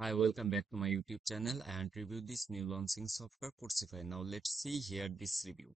Hi, welcome back to my YouTube channel and review this new launching software Coursify. Now let's see here this review.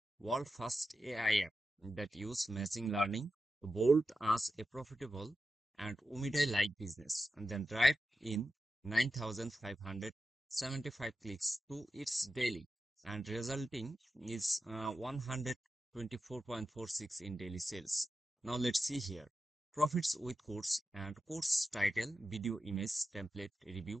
World first AI app that use machine learning to build us a profitable and Umidai-like business and then drive in 9,575 clicks to its daily and resulting is uh, 124.46 in daily sales. Now let's see here. Profits with course and course title, video image, template, review,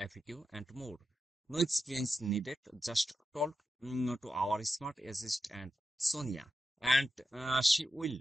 FAQ and more. No experience needed, just talk to our smart assist and Sonia and uh, she will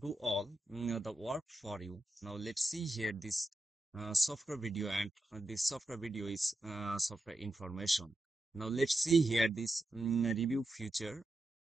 do all the work for you. Now let's see here this uh, software video and this software video is uh, software information. Now let's see here this mm, review feature,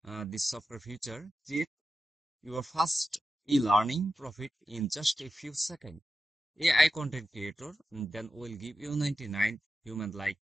uh, this software feature, create your first e-learning profit in just a few seconds. AI content creator then will give you 99 human-like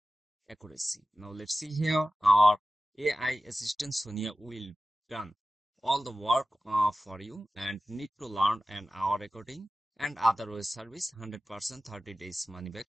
accuracy. Now let's see here our AI assistant Sonia will done all the work uh, for you and need to learn an hour recording and other service 100% 30 days money back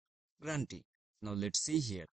guarantee. Now let's see here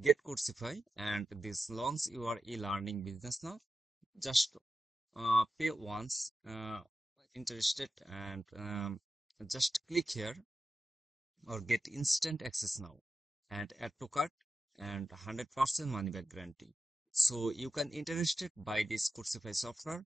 get Coursiify and this launch your e-learning business now just uh, pay once uh, interested and um, just click here or get instant access now and add to cart and 100% money back guarantee. So you can interested by this Coursiify software.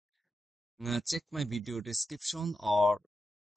Uh, check my video description or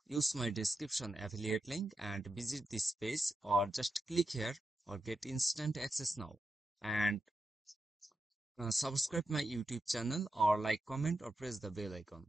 use my description affiliate link and visit this page or just click here or get instant access now and uh, subscribe my youtube channel or like comment or press the bell icon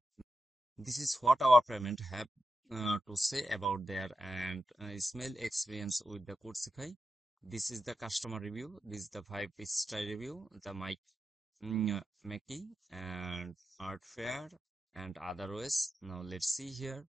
this is what our payment have uh, to say about their and uh, smell experience with the Coursiify. This is the customer review. This is the five star review. The mic mm, Mackie and art fair and other ways. Now let's see here.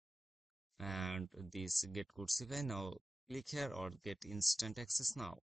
And this get Coursiify. Now click here or get instant access now.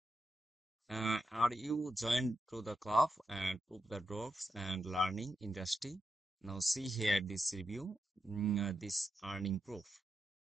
Uh, are you joined to the club and took the drops and learning industry? Now see here this review uh, this earning proof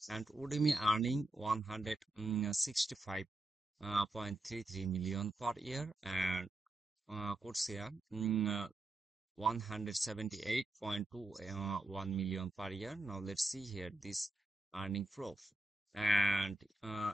and Udemy earning 165.33 uh, million per year and uh, Coursera mm, uh, 178.21 million per year. Now let's see here this earning proof and uh,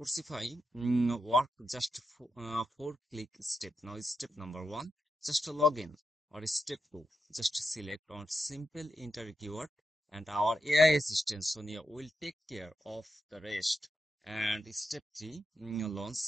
Coursiify mm, work just uh, four click step. Now step number one, just log in or step 2 just select on simple enter keyword and our AI assistant Sonia will take care of the rest. And step 3 launch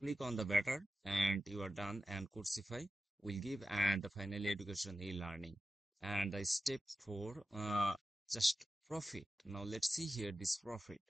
click on the better and you are done and Coursiify will give and the final education e-learning and the step 4 uh, just profit. Now let's see here this profit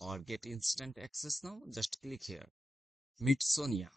or get instant access now. Just click here. Meet Sonia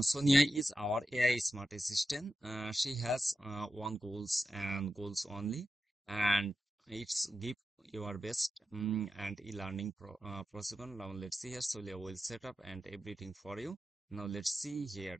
Sonia is our AI smart assistant. Uh, she has uh, one goals and goals only, and it's give your best um, and e-learning pro, uh, possible. Now let's see here. Sonia will set up and everything for you. Now let's see here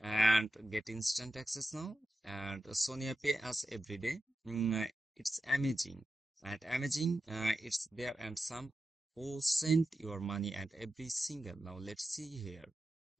and get instant access now. And Sonia pay us every day. Mm, it's amazing and amazing. Uh, it's there and some who sent your money and every single. Now let's see here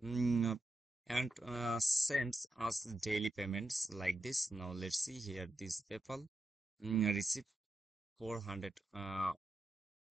mm, and uh, sends us daily payments like this. Now let's see here. This PayPal mm, receipt 400 uh,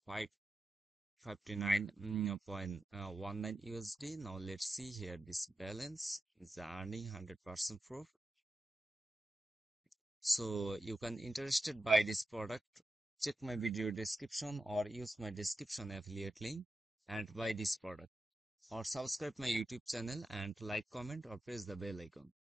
559.19 mm, uh, USD now let's see here. This balance is earning 100% proof. So you can interested by this product check my video description or use my description affiliate link and buy this product or subscribe my youtube channel and like comment or press the bell icon